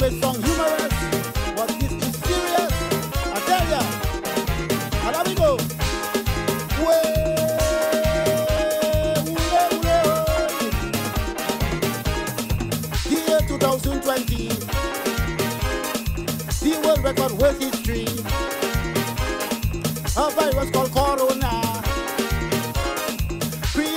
may sound humorous,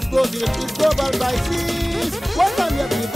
dying, borders closing, it's global crisis. What on your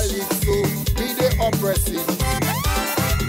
Calypso, me they oppressing.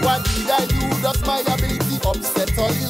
What did I do? Does my ability upset on you?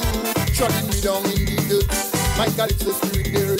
Shutting me down in the dirt. My calypso spirit there.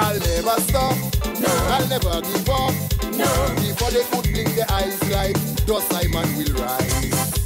I'll never stop. No. I'll never give up. No. Before they could blink their eyes like dust I man will rise.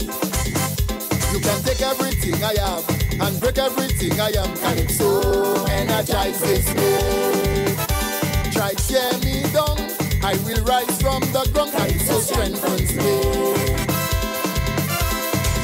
You can take everything I have and break everything I am. Calypso energizes me. Try tear me down. I will rise from the ground. Calypso strengthens me.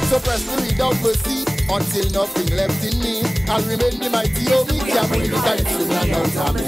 So press me without mercy until nothing left in me. I'll remain the mighty Omega, bring the calypso and out of me.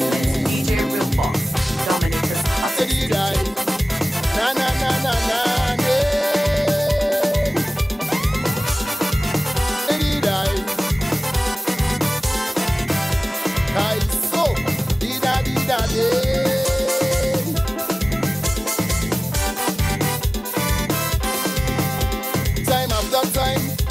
DJ Real Boss, Dominic I said. Na na na na na.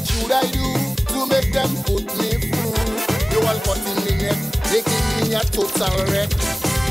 What should I do to make them put me through? You all cutting me neck, making me a total wreck.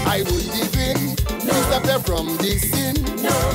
I will give in, disappear from this sin.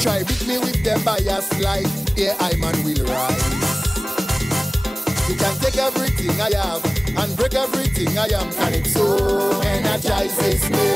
Try beat me with them bias like, yeah, I man will rise. You can take everything I have and break everything I am. Calypso energizes me.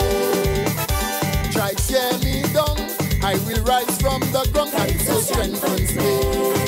Try tear me down, I will rise from the ground. Calypso strengthens me.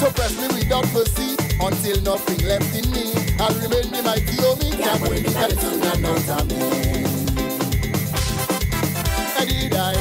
So press me without mercy until nothing left in me. I'll remain the mighty Omega, bring the calypso and out of me. I did I,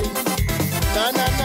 na na na na na,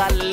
al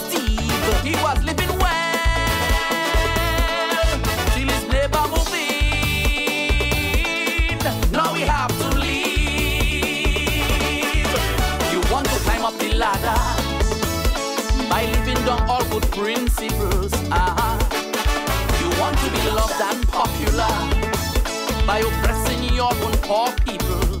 poor people.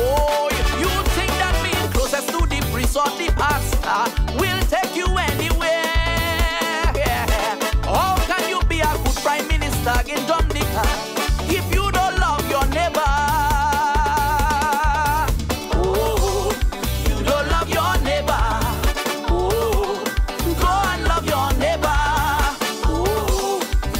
Oh, you think that being closest to the priest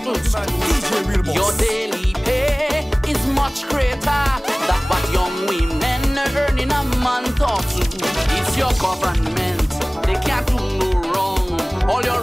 their struggles. Your daily pay is much greater than what young women earn in a month or two. It's your government, they can't do no wrong. All your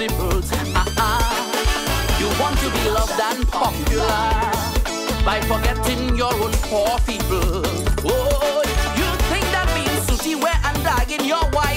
principles. Uh-uh. Ah, ah. You want to be loved and popular by forgetting your own poor people. Oh, you think that being sooty wear and dyeing your white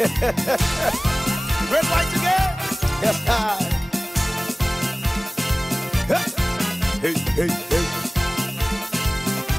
Red, white, again. Hey, hey, hey.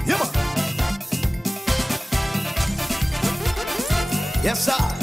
Yeah. Yes, I.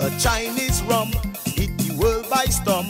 A Chinese rum hit the world by storm.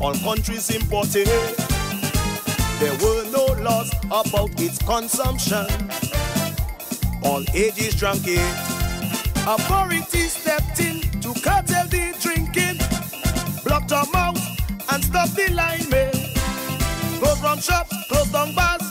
All countries imported. There were no laws about its consumption. All ages drank it. Authorities stepped in to curtail the drinking, blocked our mouth and stopped the line mail. Closed rum shops, closed down bars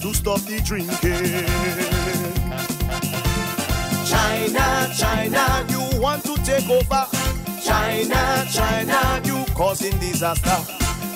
to stop the drinking. China, China, you want to take over. China, China, you causing disaster.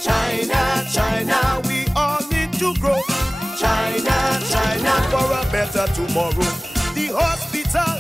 China, China, we all need to grow. China, China, for a better tomorrow. The hospital,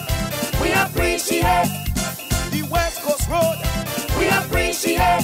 we appreciate. The West Coast Road, we appreciate.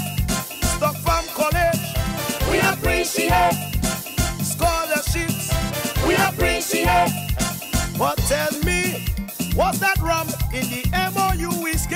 Stock Farm College, we appreciate. Scholarships, we appreciate. But tell me, what's that rum in the MOU is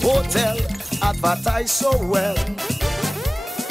hotel advertised so well.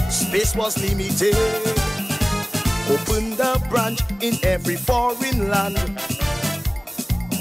Space was limited. Opened a branch in every foreign land.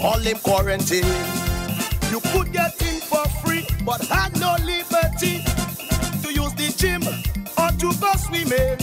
All in quarantine. You could get in for free, but had no liberty. To use the gym or to go swimming.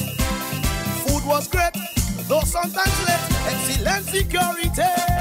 Food was great, though sometimes late. Excellent security.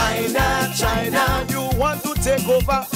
China, China, you want to take over.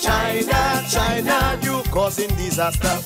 China, China, you causing disaster.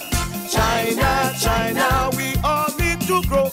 China, China, we all need to grow.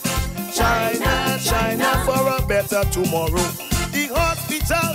China, China, for a better tomorrow. The hospital,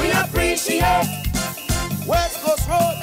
we appreciate. West Coast Road,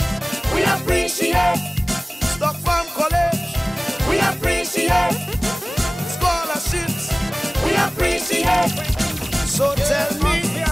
we appreciate. Stock Farm College, we appreciate. Scholarships, we appreciate. So tell me,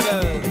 Open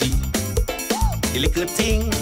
me crazy. The little thing,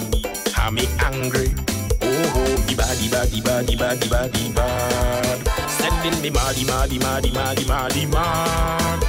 have me angry. Oh, oh, the body, body, body, body, body, bad. Sending me maddy, maddy, maddy, maddy, maddy, mad.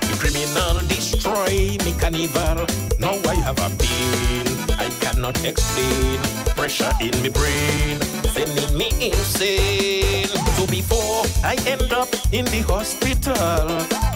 The criminal destroy me carnival. Now I have a pain I cannot explain. Pressure in my brain, sending me insane. So before I end up in the hospital,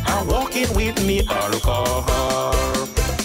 I'm walking with me alcohol.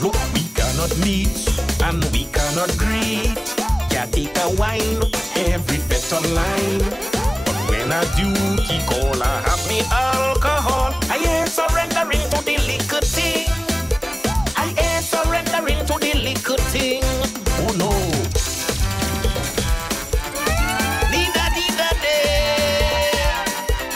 Look, cannot meet and we cannot greet. Can't take a wine, every better line. But when I do, he call, I have me alcohol. I ain't surrendering to the liquor thing. I ain't surrendering to the liquor thing.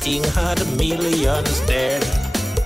thing had millions dead.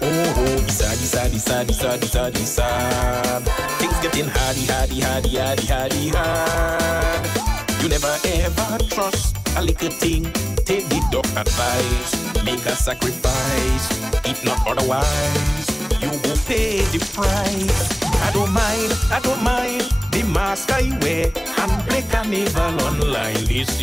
Oh, oh, sad, sad, sad, sad, sad, sad. Things getting hardy, hardy, hardy, hardy, hardy, hard. You never ever trust a little thing. Take the dog advice, make a sacrifice. If not otherwise, you will pay the price. I don't mind, I don't mind the mask I wear and play carnival online this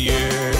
year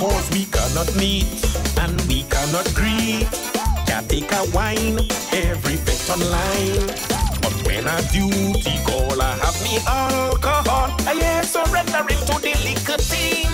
course we cannot meet and we cannot greet. Can't take a wine, every bet online. But when a duty i have me alcohol, I ain't surrendering to the liquor thing.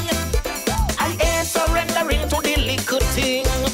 I ain't surrendering to the liquor thing.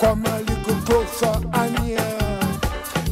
Come a little closer, Anya.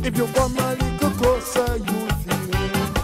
If you come a little closer, you feel.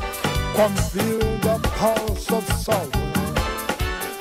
Come feel the pulse of soul.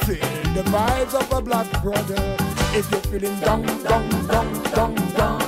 Feel the vibes of a black brother. If you're feeling down, down, down, down, down,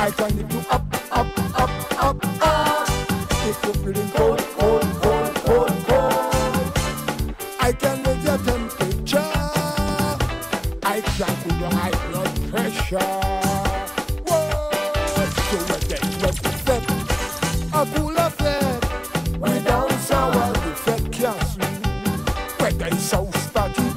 I can lift you up, up, up, up, up. If you're feeling cold.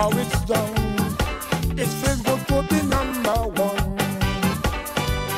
how it's done. It's Facebook to be number one.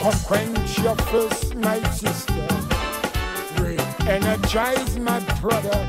Come quench your first night, sister. Energize my brother.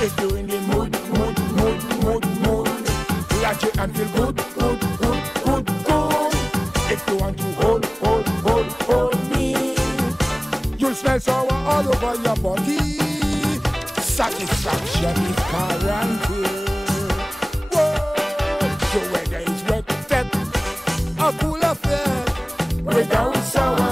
It's doing the mood, mood, mood, mood, mood. Like it and feel good, good, good, good, good. If you want to hold, hold, hold, hold me, you'll smell sour all over your body. Satisfaction is guaranteed.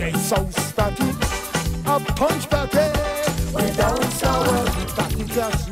They so static, a punch back, we don't sour, back in class.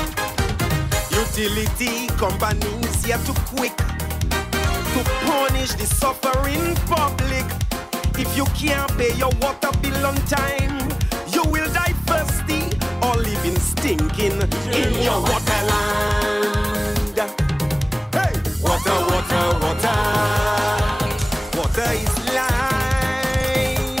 Life.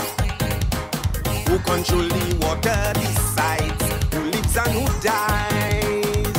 Who control the water decides who lives and who dies.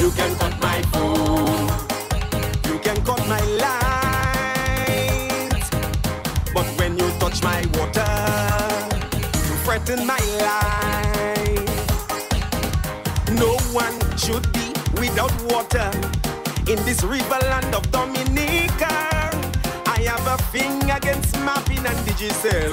You can cut my food, you can cut my light, but when you touch my water, you threaten my life. No one should be without water in this river land of Dominica. Thing against Marpin and Digicel.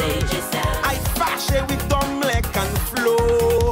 I fashion with DOMLEC and flow.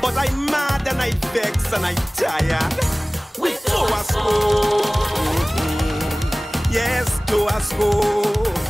But I'm mad and I vex and I tired. With DOWASCO. Yes, DOWASCO.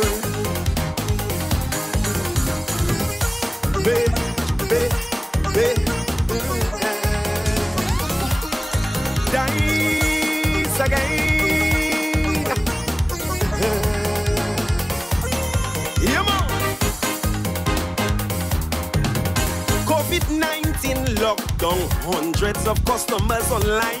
Hundreds of customers online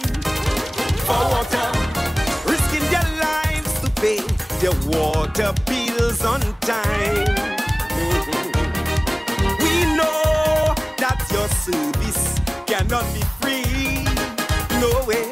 for water, risking their lives to pay their water bills on time. We know that your service cannot be free, no way.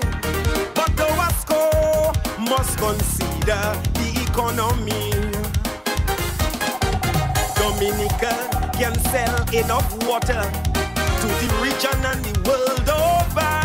But the WASCO must consider the economy. Dominica can sell enough water to the region and the world over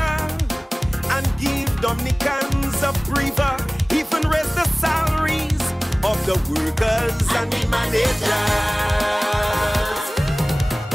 and give Dominicans a breather, even raise the salaries of the workers and the managers.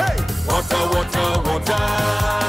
Hey! Water, water. Water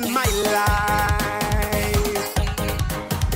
threaten my life.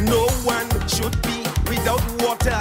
No one should be without water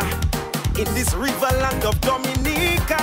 in this river land of Dominica.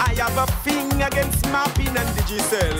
I have a thing against Marpin and Digicel.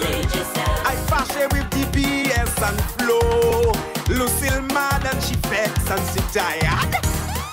I fashion with DPS and flow. Lucille mad and she vex and she tired.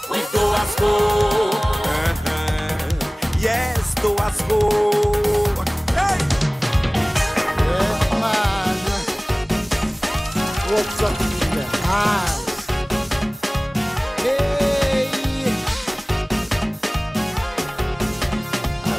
With DOWASCO. Uh-huh. Yes, DOWASCO. Hey! House? Hey.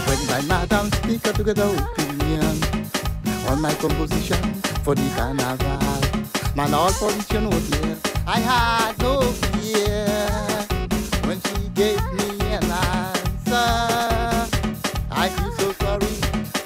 When my madam speaker to get the opinion on my composition for the carnival, man, all politician was there. I had no fear when she gave me an answer. I feel so sorry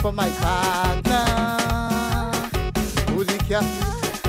for my partner who the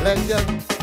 legend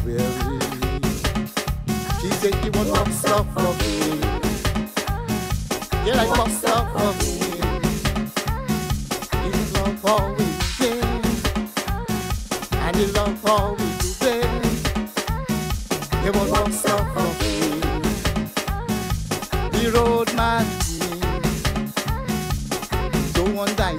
won't for me. Yeah, like walk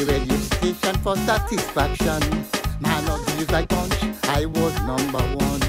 the radio station for satisfaction. Man of the like punch, I was number one.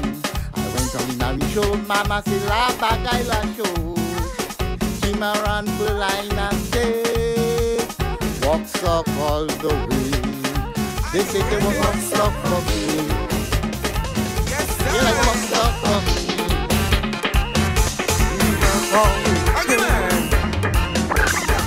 I went on the Mary show, Mama say la bagaila show. Chimaran Pulina say, Wok Sok all the way. They say they will Wok Sok for me. Yeah, like Wok Sok for me.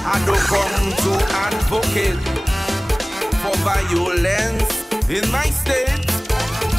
I don't come to advocate violence in my state.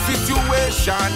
Situation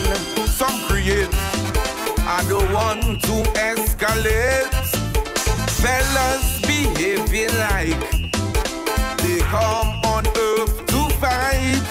some create. I don't want to escalate. Fellas behaving like they come on earth to fight.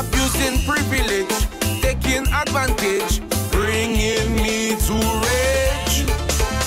Abusing privilege, taking advantage, bringing me to rage.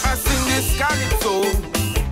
I sing this calypso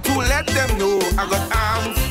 to let them know I got arms, arms.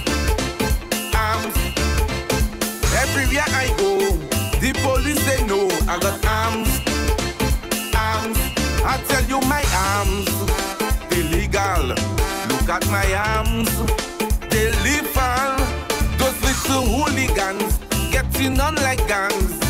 Everywhere I go, the police they know I got arms, arms. I tell you my arms, illegal. Look at my arms, they lethal. Those little hooligans getting on like gangs.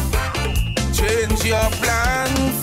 Change your plans.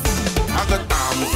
I got arms,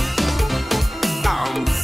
arms.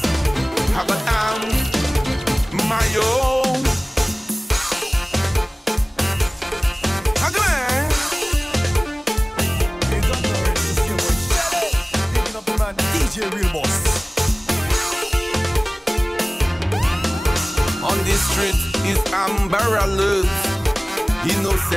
I got arms, my own.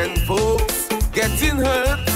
Innocent folks getting hurt.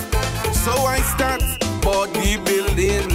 So I start bodybuilding.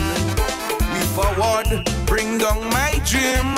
We forward, bring down my gym.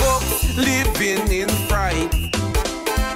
Folks living in fright.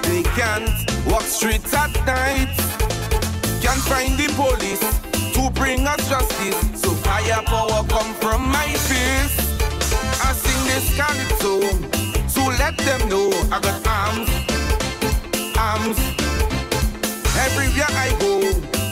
They can't walk street at night. Can't find the police to bring us justice. So higher power come from my face. I sing this calypso to let them know I got arms, arms. Everywhere I go,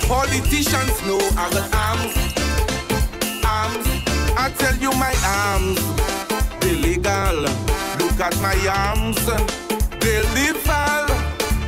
politicians know I got arms, arms. I tell you my arms, they legal. Look at my arms, they lethal.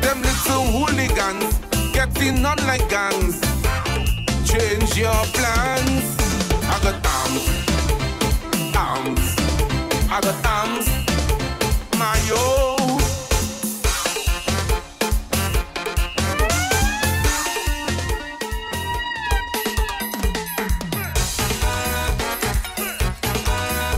Them little hooligans getting on like gangs. Change your plans. I got arms, arms. I got arms, my yo.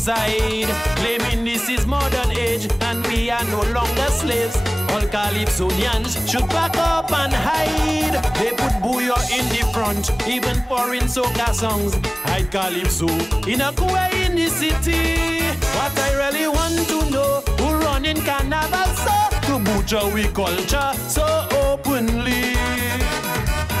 Side. Claiming this is modern age and we are no longer slaves. All calypsonians should back up and hide. They put booyah in the front, even foreign soca songs. Hide calypso in a way in the city. What I really want to know, who running carnival so to butcher we culture so openly.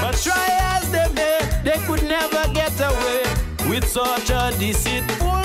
But try as they may, they could never get away with such a deceitful.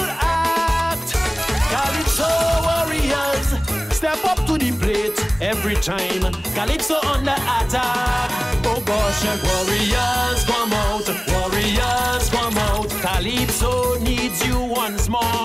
Calypso warriors, step up to the plate every time. Calypso on the attack. Oh gosh, warriors come out, warriors come out. Calypso needs you once more.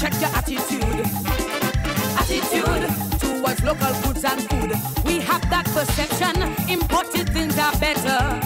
Check your attitude, attitude towards local goods and food. We have that perception, imported things are better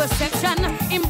perception.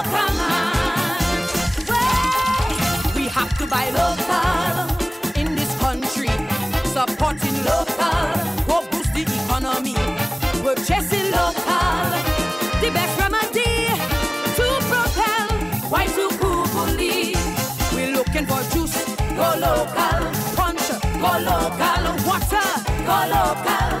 coloca,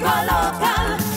coloca.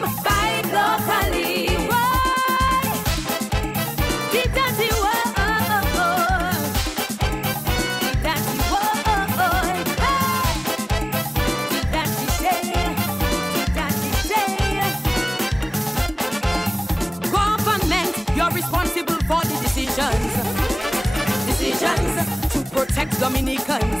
ex-Dominicans.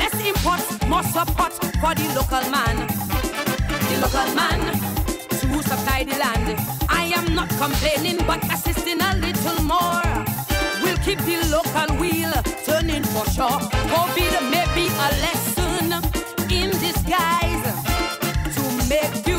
Less import, more support for the local man. The local man to supply the land. I am not complaining, but assisting a little more. We'll keep the local wheel turning for sure. COVID may be a lesson in disguise to make you.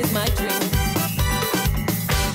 is my dream.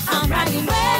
I'm riding waves,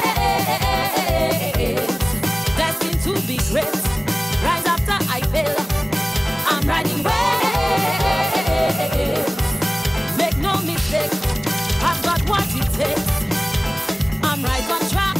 destined to be great. Rise after I fail. I'm riding waves. Make no mistake, I've got what it takes. I'm right on track.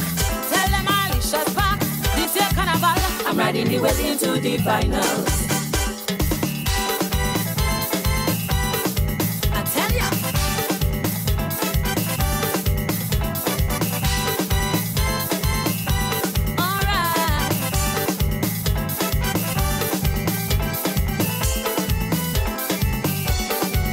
Tell them I'll back. This year carnival, I'm riding the waves into the finals.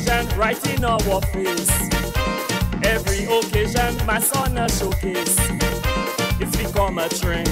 occasion, right in our face. Every occasion, my son a showcase. It's become a trend,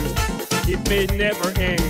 it may never end.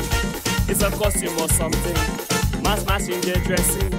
It's a costume or something, mass matching their dressing.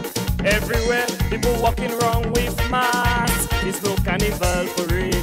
Everywhere, people walking around with masks. It's no carnival parade.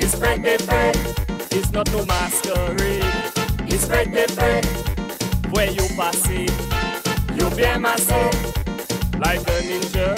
It's spread the bread, it's not no masquerade. It's spread the bread, where you pass it. You'll be myself, like a ninja.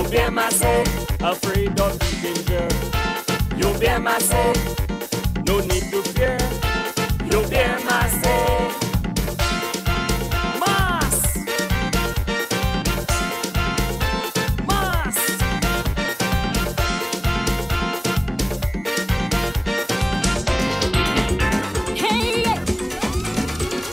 You'll be my myself, afraid of danger. You'll be my myself, no need to fear.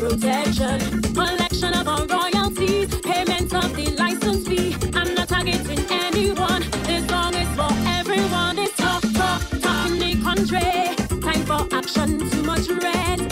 protection. Collection of our royalties, payment of the license fee. I'm not targeting anyone, this song is for everyone. It's talk, talk, talk in the country. Time for action, too much red.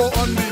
on me.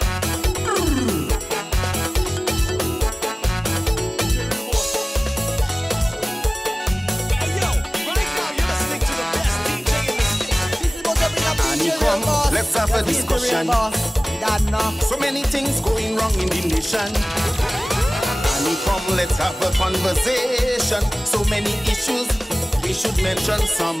Issues, we should mention some.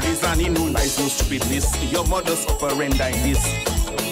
Please, Annie, no lies, no stupidness. Your mother's operandi this.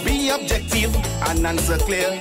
Be objective and answer clear.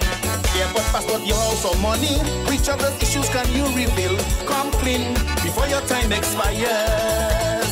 Airport passport, your house or money. Which of those issues can you reveal? Come clean before your time expires.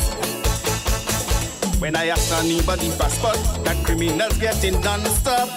When I ask anybody passport, that criminals getting non-stop.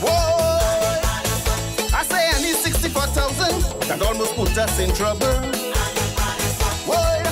Whoa! I say I need 64,000. That almost put us in trouble. Whoa!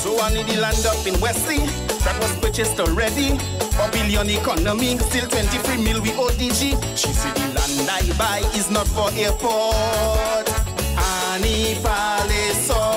So I need the land up in Wesley. That was purchased already. A billion economy, still 23 mil we ODG. She said the land I buy is not for airport. Annie Parler Sot.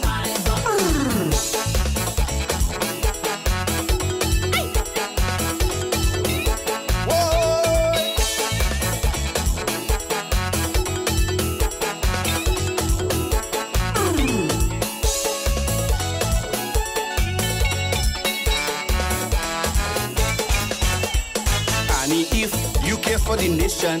For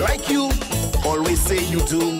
like you always say you do,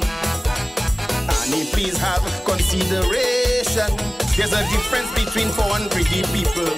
Annie, please have consideration. There's a difference between 400 people.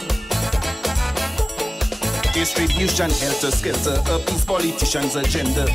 Distribution, helter skelter, a peace politician's agenda.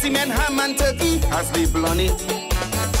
Cement, ham, and turkey has label on it.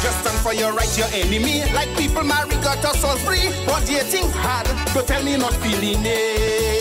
Just stand for your right, your enemy. Like people marry, got us all free. What do you hard? Don't tell me not feeling it.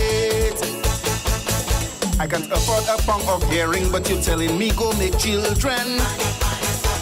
I can't afford a pound of hearing, but you're telling me go make children.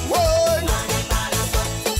Whoa!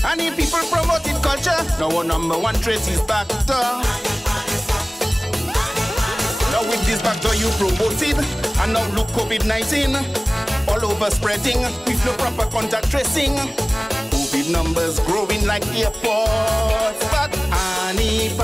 I need people promoting culture. Now our number one trait is back door. Now with this back door you promoted, and now look COVID-19 all over spreading with no proper contact tracing. COVID numbers growing like airports, but Annie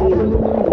Annie, come,